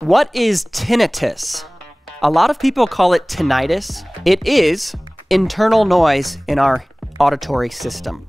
What is tinnitus? A lot of people call it tinnitus. It is internal noise in our auditory system.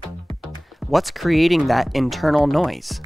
What's creating that internal noise?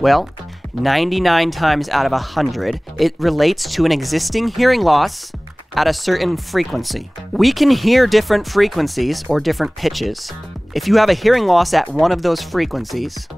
Well, 99 times out of 100, it relates to an existing hearing loss at a certain frequency. We can hear different frequencies or different pitches. If you have a hearing loss at one of those frequencies,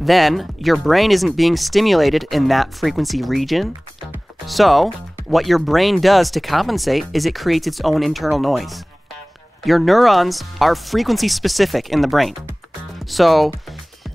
then your brain isn't being stimulated in that frequency region. So, what your brain does to compensate is it creates its own internal noise. Your neurons are frequency specific in the brain. So,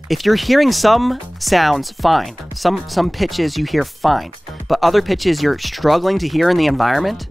if you're hearing some sounds fine, some some pitches you hear fine, but other pitches you're struggling to hear in the environment,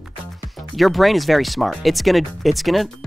your brain is very smart. It's going to it's going to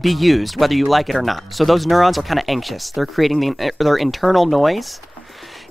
be used whether you like it or not. So those neurons are kind of anxious. They're creating the, their internal noise.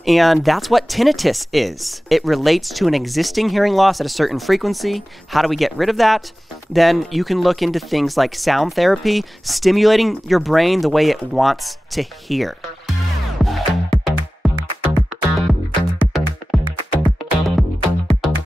And that's what tinnitus is. It relates to an existing hearing loss at a certain frequency. How do we get rid of that? Then you can look into things like sound therapy, stimulating your brain the way it wants to hear.